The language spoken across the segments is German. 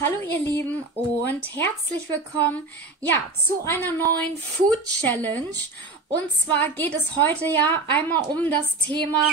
Hallo ihr Lieben und herzlich willkommen ja zu einer neuen Food Challenge und zwar geht es heute ja einmal um das Thema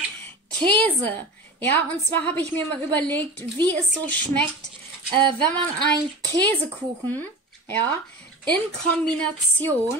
Käse. Ja, und zwar habe ich mir mal überlegt, wie es so schmeckt, äh, wenn man einen Käsekuchen, ja, in Kombination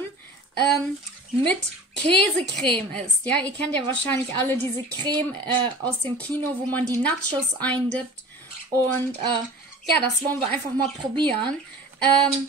ähm, mit Käsecreme isst. Ja, ihr kennt ja wahrscheinlich alle diese Creme äh, aus dem Kino, wo man die Nachos eindippt und äh, ja, das wollen wir einfach mal probieren. Ähm,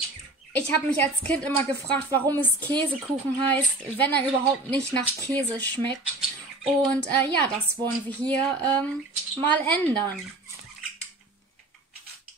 ich habe mich als Kind immer gefragt, warum es Käsekuchen heißt, wenn er überhaupt nicht nach Käse schmeckt. Und äh, ja, das wollen wir hier ähm, mal ändern.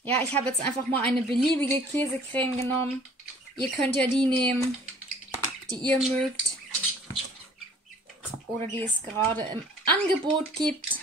Ja, ich habe jetzt einfach mal eine beliebige Käsecreme genommen. Ihr könnt ja die nehmen, die ihr mögt. Oder die es gerade im Angebot gibt.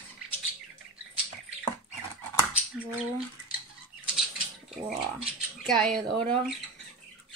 So. Boah, geil, oder?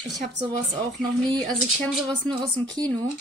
Ich habe sowas auch noch nie. Also ich kenne sowas nur aus dem Kino.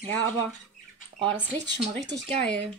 Ja, aber. Oh, das riecht schon mal richtig geil.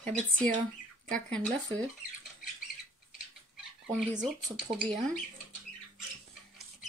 Ich habe jetzt hier gar keinen Löffel, um die so zu probieren.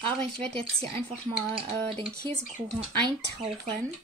Aber ich werde jetzt hier einfach mal äh, den Käsekuchen eintauchen.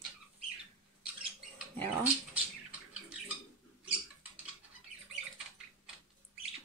Ja.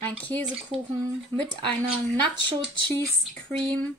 Ein Käsekuchen mit einer Nacho Cheese Cream.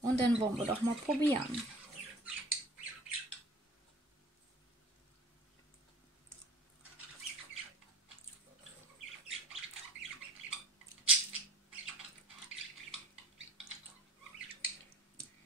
Und dann wollen wir doch mal probieren.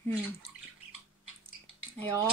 Hm. Ja,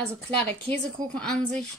Also klar, der Käsekuchen an sich.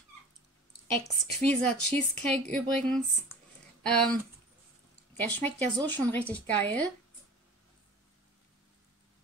Exquiser Cheesecake übrigens. Ähm, der schmeckt ja so schon richtig geil.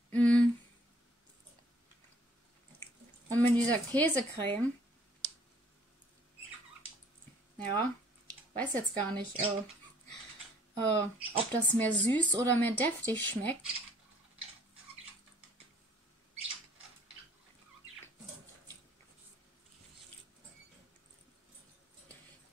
Mm. Und mit dieser Käsecreme. Ja, weiß jetzt gar nicht, äh, äh, ob das mehr süß oder mehr deftig schmeckt.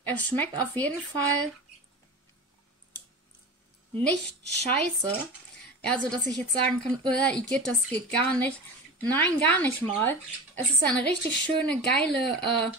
Es schmeckt auf jeden Fall nicht scheiße. Also, dass ich jetzt sagen kann, äh, Igitt, das geht gar nicht. Nein, gar nicht mal. Es ist eine richtig schöne, geile äh,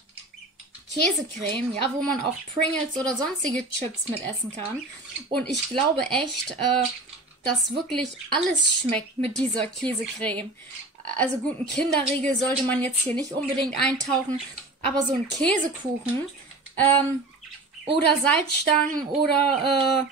Käsecreme, ja, wo man auch Pringles oder sonstige Chips mit essen kann. Und ich glaube echt, äh, dass wirklich alles schmeckt mit dieser Käsecreme. Also gut, ein Kinderriegel sollte man jetzt hier nicht unbedingt eintauchen, aber so ein Käsekuchen ähm, oder Salzstangen oder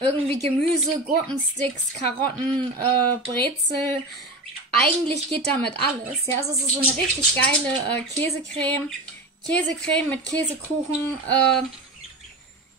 äh, irgendwie Gemüse, Gurkensticks, Karotten, äh, Brezel. Eigentlich geht damit alles. Ja, also es ist so eine richtig geile äh, Käsecreme. Käsecreme mit Käsekuchen. Äh,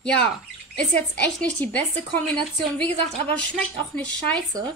ja, ist jetzt echt nicht die beste Kombination. Wie gesagt, aber schmeckt auch nicht scheiße.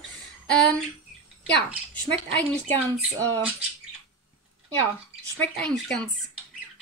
Ähm, ja, schmeckt eigentlich ganz, äh, ja, schmeckt eigentlich ganz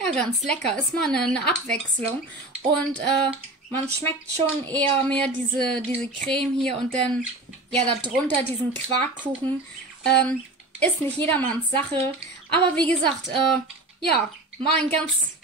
ja, ganz lecker. Ist mal eine, Abwechslung. Und äh, man schmeckt schon eher mehr diese, diese Creme hier und dann, ja, darunter diesen Quarkkuchen. Ähm, ist nicht jedermanns Sache. Aber wie gesagt, äh, ja, mal ein ganz,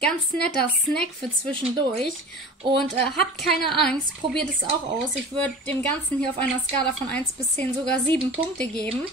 ganz netter Snack für zwischendurch. Und äh, habt keine Angst, probiert es auch aus. Ich würde dem Ganzen hier auf einer Skala von 1 bis 10 sogar 7 Punkte geben.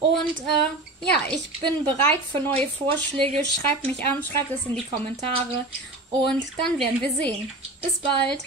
Und äh, ja, ich bin bereit für neue Vorschläge. Schreibt mich an, schreibt es in die Kommentare und dann werden wir sehen. Bis bald.